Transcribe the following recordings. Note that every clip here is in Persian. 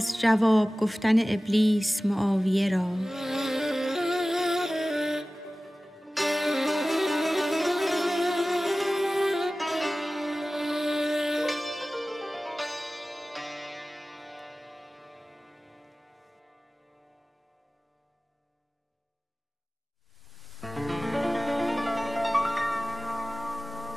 باز جواب گفتن ابلیس معاویه را.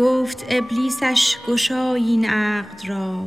گفت ابلیسش گشای این عقد را.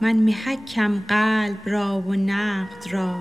من محکم قلب را و نقد را.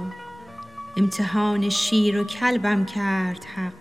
امتحان شیر و کلبم کرد حق.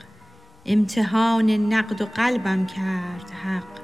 امتحان نقد و قلبم کرد حق.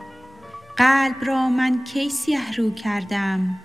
قلب را من کی سیه رو کردم؟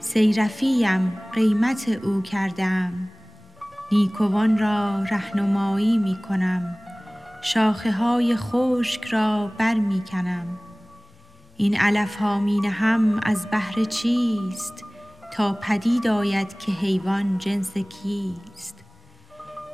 صیرفیم قیمت او کردم. نیکوان را رهنمایی می کنم. شاخه های خشک را بر می کنم. این علف ها می نهم از بهر چیست تا پدید آید که حیوان جنس کیست؟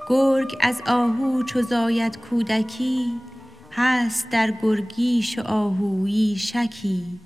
گرگ از آهو چو زاید کودکی هست در گرگیش آهویی شکی.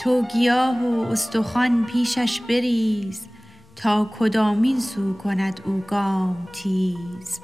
تو گیاه و استخوان پیشش بریز تا کدامین سو کند او گام تیز.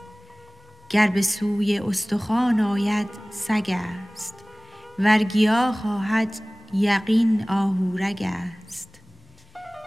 گر به سوی استخوان آید سگ است. ور گیا خواهد یقین آهورگ است.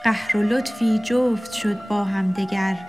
قهر و لطفی جفت شد با همدگر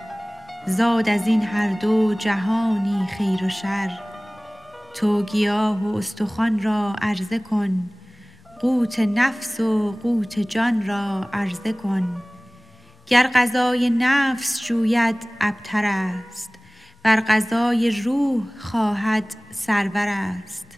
زاد از این هر دو جهانی خیر و شر. تو گیاه و استخوان را عرضه کن قوت نفس و قوت جان را عرضه کن. گر غذای نفس جوید ابتر است ور غذای روح خواهد سرور است.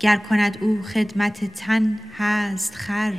گر کند او خدمت تن هست خر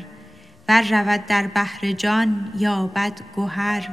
ور رود در بحر جان یابد گهر.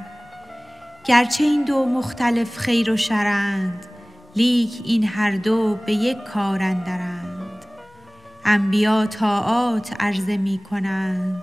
گرچه این دو مختلف خیر و شرند لیک این هر دو به یک کار اندرند. انبیا طاعات عرضه می کنند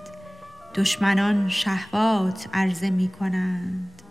دشمنان شهوات عرضه می کنند.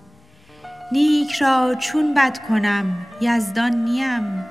نیک را چون بد کنم یزدان نیم.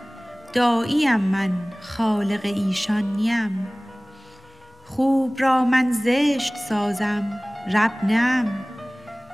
داعیم من خالق ایشان نیم. خوب را من زشت سازم رب نه ام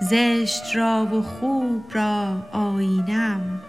زشت را و خوب را آیینه ام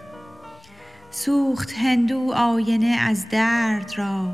سوخت هندو آینه از درد را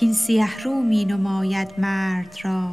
کاین سیه رو می نماید مرد را.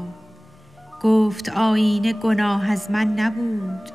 گفت آیینه گناه از من نبود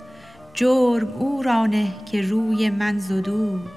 جرم او را نه که روی من زدود.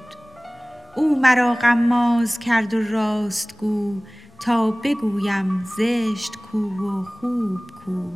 او مرا غماز کرد و راست گو تا بگویم زشت کو و خوب کو.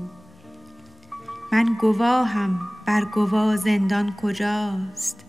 من گواهم بر گوا زندان کجاست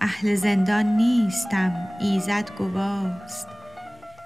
اهل زندان نیستم ایزد گواست.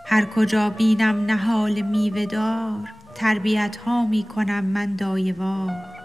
هر کجا بینم نهال میوه دار تربیت ها می کنم من دایه وار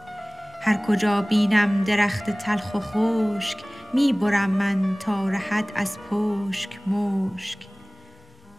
هر کجا بینم درخت تلخ و خشک می برم من تا رهد از پشک مشک.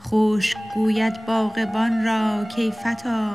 خشک گوید باغبان را کای فتی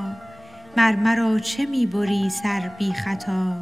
مر مرا چه می بری سر بی خطا؟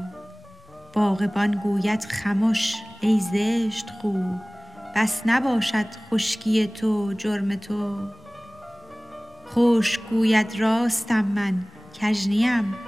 باغبان گوید خمش ای زشت خو بس نباشد خشکی تو جرم تو. خشک گوید راستم من کژ نیم.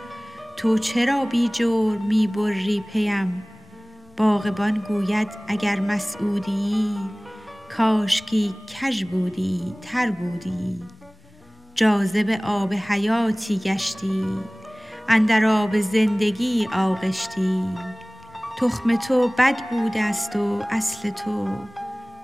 تو چرا بی جرم می بری پیم؟ باغبان گوید اگر مسعودیی کاشکی کژ بودی تر بودی. جاذب آب حیاتی گشتی اندر آب زندگی آغشتی. تخم تو بد بوده ست و اصل تو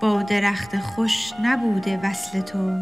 با درخت خوش نبوده وصل تو.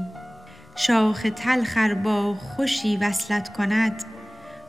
شاخ تلخ ار با خوشی وصلت کند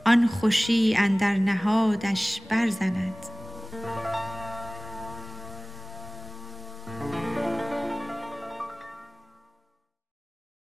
آن خوشی اندر نهادش بر زند